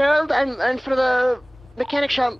Harold, and and for the mechanic shop.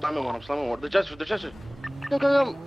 Slamming one, I'm slamming one. The Jester, the Jester. Go go go.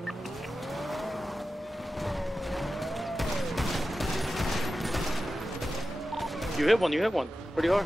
You hit one, you hit one. Pretty hard.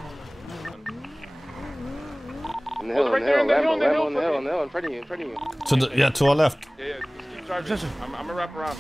In the hill, right in the there, hill, in Lambo, Lambo, hill, the hill, fucking- in the hill, in front of you, in front of you. To the, yeah, to our left. Yeah, yeah, just keep driving. I'm, I'm gonna wrap around.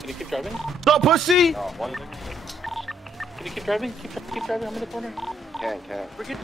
Can you keep driving? Stop, pussy! Oh, one. Can you keep driving? Keep, keep driving. I'm in the corner. Can, can. We're good.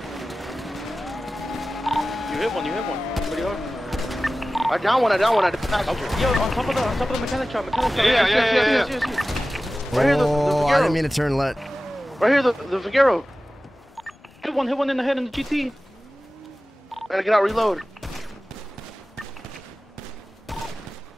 You hit one, you hit one. Pretty hard. I down one, I down one, I down passenger. Yo, on top of the, on top of the mechanic shop, mechanic shop. Yeah, yeah, Yes, yes, yeah, yes, yeah. yes, yes, yes. Right here, the, the Oh, I Figaro. didn't mean to turn left. Right here, the, the Figaro. Hit one, hit one in the head in the GT. Gotta get out, reload.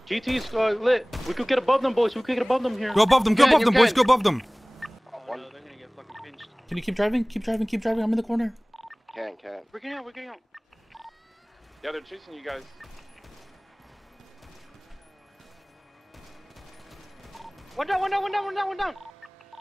GT's uh, lit. We could get above them, boys. We could get above them here. Go above them, go can, above you them, boys, go above them. They're gonna get fucking pinched. Can you keep driving? Keep driving, keep driving. I'm in the corner. Can, can. We're getting out, we're getting out. Yeah, they're chasing you guys. One down, one down, one down, one down, one down.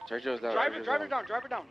Sergio's down. Drive it, drive it down, drive it down.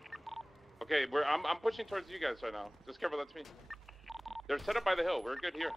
Okay, we're I'm I'm pushing towards you guys right now. Just careful, that's me. They're set up by the hill. We're good here.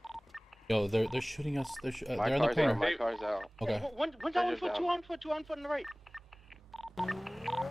Yo, they're they're shooting us. They're, sh uh, My they're on the corner. out, my car's out. Okay. One, one down, one foot, down. two on foot, two on foot on the right.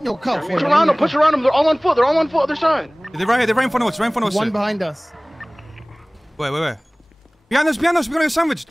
No, come Push around them, push around them. They're all on foot. They're all on foot, other side. They're right here. They're right in front of us. Right in front of us. One sir. behind us. Wait, wait, wait. Behind us, behind us. We're gonna get sandwiched.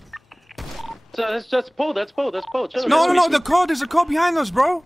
So that's that's Poe, that's Poe, that's Poe. Chill, No, no, chill. no. The car. There's a car behind us, bro.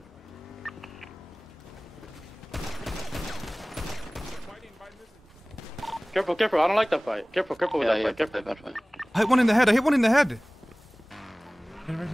Careful, careful. I don't like that fight. Careful, careful with that fight. Careful. bad fight. I hit one in the head. I hit one in the head.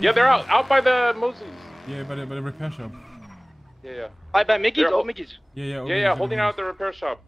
Yeah, they're out out by the Moses. Yeah, by the, by the repair shop. Yeah, yeah. Hi, by Mickey's. They're Oh, Mickey's. Yeah, yeah. Yeah, yeah, holding out at the repair shop.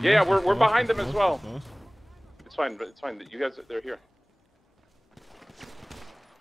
Yeah, yeah, we're- we're behind them as well. It's fine, but it's fine. You guys, they're here.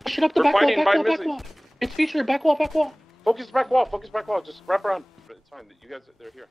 Push it up the We're back wall, back wall, back wall. It's featured, back wall, back wall. Focus back wall. Focus back wall. Just wrap around. But It's fine. You guys, they're here.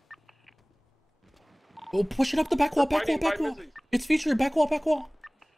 Oh, push it up the back wall, back wall, back wall. It's featured. Back wall, back wall.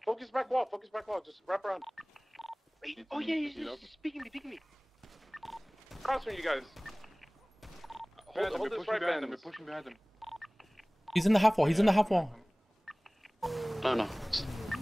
Focus back wall. Focus back wall. Just wrap around. Wait, oh yeah, he's just speaking me, speaking me. Cross from you guys. Hold, hold this right band. We're pushing behind them. He's in the half wall. He's in the half wall. No, no.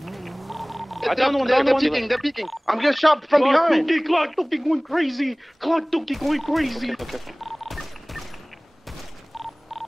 I They're, down one, they're, down they're one. peeking, they're peeking. I'm getting shot from Clark behind. Donkey, Clark Donkey going crazy. Clark Donkey going crazy. Okay.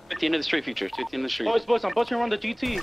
15 to the street, future. At the end of the street. Boys, boys, I'm busting around the GT.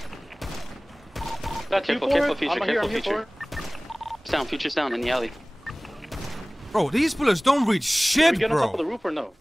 That's Careful, you for careful, it? future, I'm here, careful, I'm here future. for it. Down, future's down in the alley. Bro, these bullets don't reach Can we shit, get on top of the roof or no?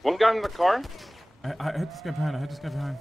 One guy in the car. I, I hit this guy behind. I hit this guy behind.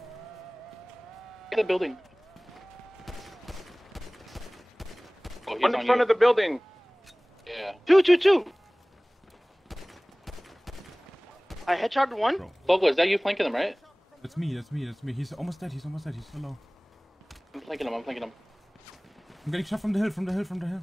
In the building. Oh, he's One on in front you. of the building. Yeah. Two, two, two. I headshotted one. Bro. Bogo, is that you flanking them, right? That's me. That's me. That's me. He's almost dead. He's almost dead. He's so low. I'm flanking them, I'm flanking them. I'm getting shot from the hill. From the hill. From the hill.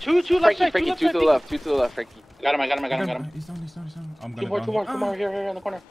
Two, two left Frankie, side, Frankie, two left two to the left. Two to the left, Frankie. Got him, I got him, I I got him, got got him. him. He's down. He's down. He's down. I'm Two gonna more, two more, two more. Here, here, in the corner.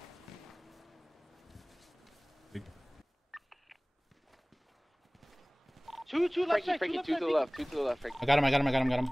Two, two left Frankie, side, two Frankie, left two side. to the left. Two to the left, Frankie. I got him. I got him. I got him. I got him.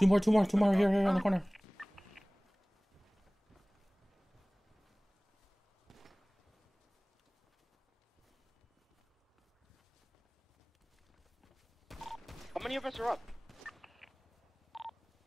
Two more. Two more. Two more. Here, here, in the corner. How many of us are up?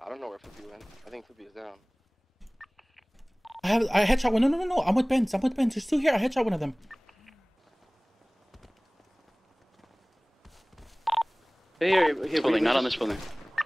I don't know where Flippy went. I think Flippy is down. I have. I headshot one. No, no, no, no. I'm with Benz. I'm with Benz. There's two here. I headshot one of them. Hey, here, here. This building, not on this building.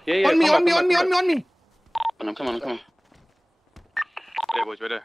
Yeah, yeah. On me, on me, on me, on me, on me. Come on, come on, come on. Yeah, boys, right there.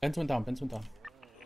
Benz went down. Benz went down.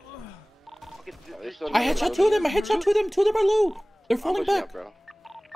Oh, they're still I headshot two of them. I headshot two of them. Two of them are low. They're falling back. up, bro.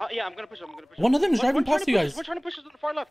Uh, yeah, I'm gonna push him. I'm gonna push him. One of them is One- driving one trying past you push us, guys. We're trying to push us to the far left.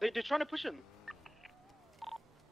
They, they're trying to push him.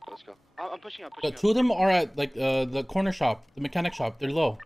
Let's go. I- I'm pushing up. The Pushing up. two of them are at like uh, the corner shop, the mechanic shop. They're low.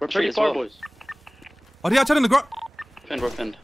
We're pretty far, well. boys. Oh, they outside in the garage. Pinned, we're pinned.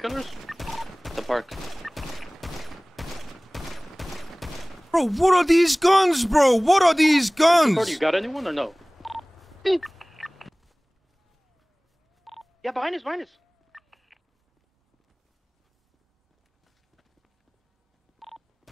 Gunners. The park. Bro, what are these guns, bro? What are these guns? Party, you got anyone or no? Yeah, behind us, behind us.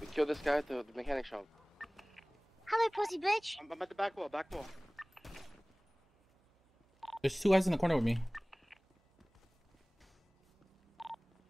We killed this guy at the, the mechanic shop. Hello, pussy bitch. I'm, I'm at the back wall, back wall. There's two guys in the corner with me.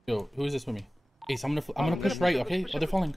Yo, who is this with me? Ace, I'm gonna I'm Oh, gonna I'm push gonna right, okay? push Oh, they're falling.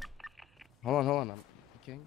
Hold on, hold on. I'm okay.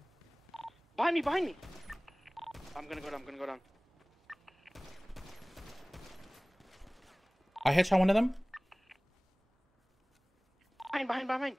Behind me, behind me. I'm gonna go down, I'm gonna go down. I headshot one of them. Behind, behind, behind.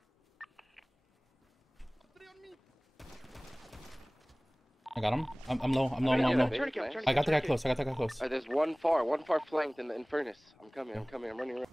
I got him. I'm, I'm low. I'm low. I'm low. I'm low. baby. Tourniquet, I'm I got the guy close. I got the guy close. Uh, there's one far, one far flanked in the Infernus. I'm coming, I'm coming, I'm running around.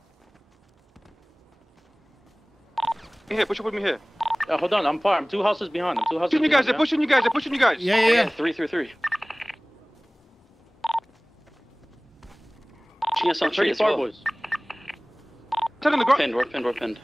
Here, push up with me here. Uh, hold on, I'm far. I'm two houses behind. I'm two houses Pushing you guys, they're pushing you guys, they're pushing you guys. Yeah, yeah, yeah. Three through three. Pushing us on pretty three as far, well. boys. Turn on the ground. Pinned, we're pinned, we're pinned.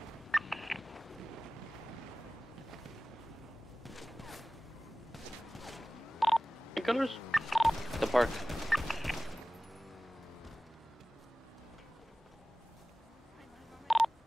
Gunners? The park.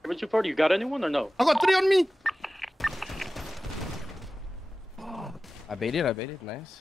Haven't you party? You got anyone or no? I got three on me. I baited, I baited, nice.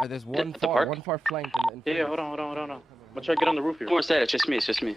Uh, there's one the far, park? one far flanked in the in Yeah, yeah, hold on, hold on, hold on. I'm gonna try to get on the roof here. Who was that? It's just me, it's just me.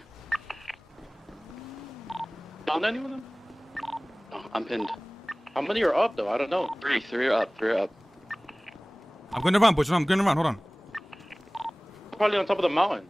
Down any of them? No, I'm pinned. How many are up though? I don't know. Three, three are up, three are up. I'm going around, boys. I'm going around. Hold on. Probably on top of the mountain.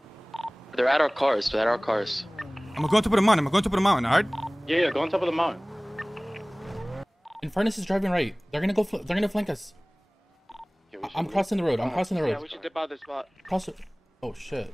They're at our cars, they're at our cars. I'm gonna go on top of the mountain. I'm gonna go on top of the mountain, alright? Yeah, yeah, go on top of the mountain. Infernus is driving right. They're gonna go. Fl- they're gonna flank us. Okay, we I- should I'm crossing the road. I'm uh, crossing the road. Yeah, we should dip out of this spot. Cross it. Oh shit.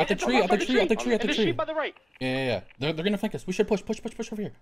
At the tree. At the tree. At the tree. At In the the tree tree. by the right. Yeah, yeah, yeah. They're, they're gonna flank us. We should push, push, push, push over here.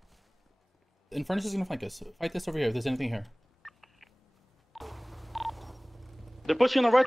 Infernus is gonna flank us. Fight this over here if there's anything here. They're pushing on the right.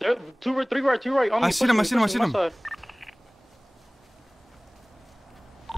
They're two right, three right, two right. On I me, see them, I pushing see them, I see pushing my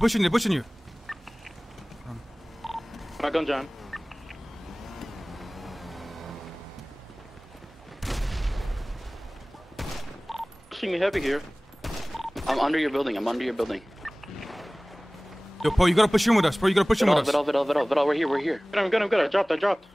Pushing you, pushing you. side. My gun jam. Pushing me heavy here. I'm under your building, I'm under your building. Yo, Paul, you gotta push in with us, bro. You gotta push in Vidal, with us. Vidal, Vidal, Vidal, Vidal, we're here, we're here. Good, I'm good, I'm good. I dropped, I dropped.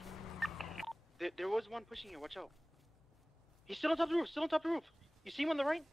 There, there was one pushing you, watch out. He's still on top of the roof, still on top of the roof. You see him on the right?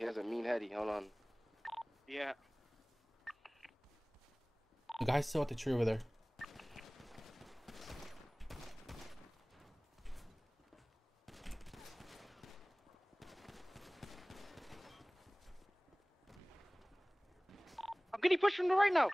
He has a mean heady, hold on. Yeah. The guy's still at the tree over there. I'm getting pushed from the right now.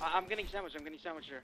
I- I'm getting sandwiched, I'm getting sandwiched here.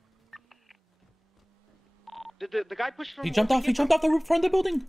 The, the, the guy pushed from He jumped off. He came jumped off the roof front of the building.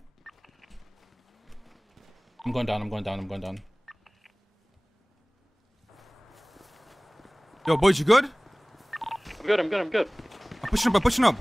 I'm going down. I'm going down. I'm going down. Yo, boys, you good? I'm good, I'm good, I'm good. I'm pushing up, I'm pushing up.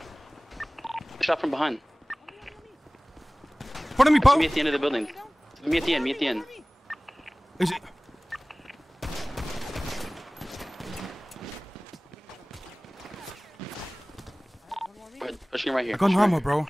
Shot from behind. Front of me, Paul. Me at the end of the building. Me at the end, me at the end. Is it? Right, Pushing right here. I got no right ammo, here. bro.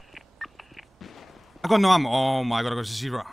I got no ammo. Oh my god, I got zero.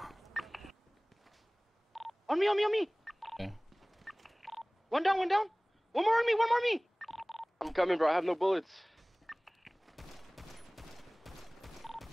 On me, on me, on me. Okay. One down, one down. One more on me, one more on me. I'm coming, bro. I have no bullets.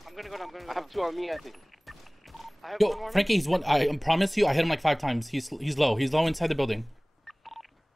I'm gonna go down, I'm gonna go I down. have two on me, I think. I have one more Yo, me. Frankie, he's one. I promise you, I hit him like five times. He's he's low. He's low inside the building.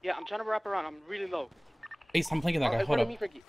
Yeah, I'm trying to wrap around. I'm really low. Ace, I'm flanking that Oh, guy. in Hold front up. of me, Frankie.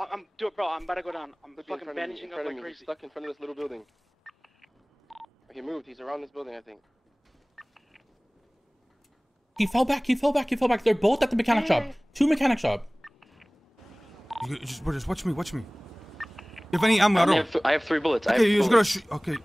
I- I'm, do it, bro. I'm about to go down. I'm Look in fucking front in bandaging up front of like me. He's crazy. stuck in front of this little building. He moved. He's around this building, I think. He fell back, he fell back, he fell back. They're both at the mechanic shop. Two mechanic shop. You just, just watch me, watch me. If any ammo at all? Have I have three bullets. Okay, you just gotta shoot. Okay.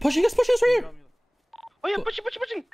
Pushing us, pushing us right here. Oh yeah, pushing, pushing, pushing.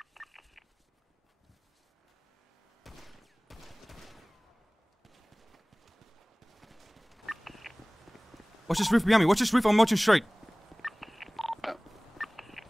Watch this roof behind me. Watch this roof. I'm marching straight.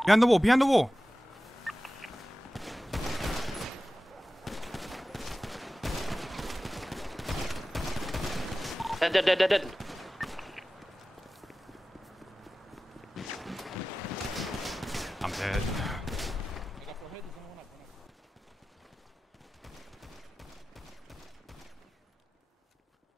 Behind the wall. Behind the wall. Dead, dead, dead, dead, dead. I'm dead.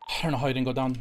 I don't know how he didn't go down.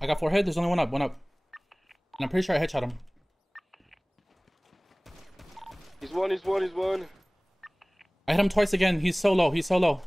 I got four head. There's only one up. One up. And I'm pretty sure I headshot him. He's one, he's one, he's one. I hit him twice again. He's so low. He's so low.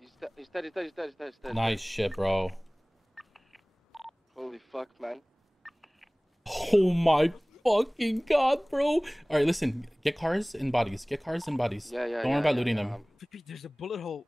He's dead, he's dead, he's dead, he's dead, he's dead, he's dead. Nice shit, bro. Holy fuck, man. Oh my fucking god, bro. All right, listen. Get cars and bodies. Get cars and bodies. Yeah, yeah, Don't worry about yeah, looting yeah, them. um, there's a bullet hole.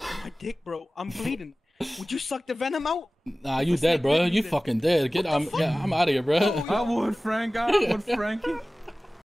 My dick, bro. I'm bleeding. Would you suck the venom out? Nah, you dead, bro. You fucking dead. Get um, yeah, I'm out of here, bro. I would, Frank. I would, Frankie.